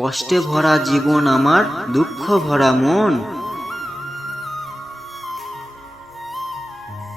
কষ্টে ভরা জীবন আমার, দুঃখ ভরা মন।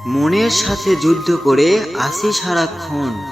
মনের সাথে যুদ্ধ করে আসি সারাক্ষণ।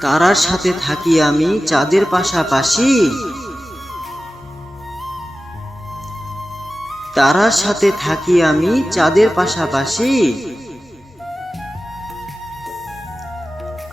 তারার সাথে থাকি আমি চাঁদের পাশাপাশি। তারার সাথে থাকি আমি চাঁদের পাশাপাশি।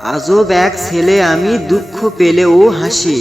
আজব এক ছেলে আমি দুঃখ পেলেও হাসি।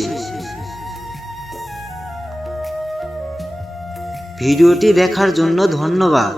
ভিডিওটি দেখার জন্য ধন্যবাদ।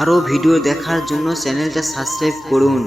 আরও ভিডিও দেখার জন্য চ্যানেলটা সাবস্ক্রাইব করুন।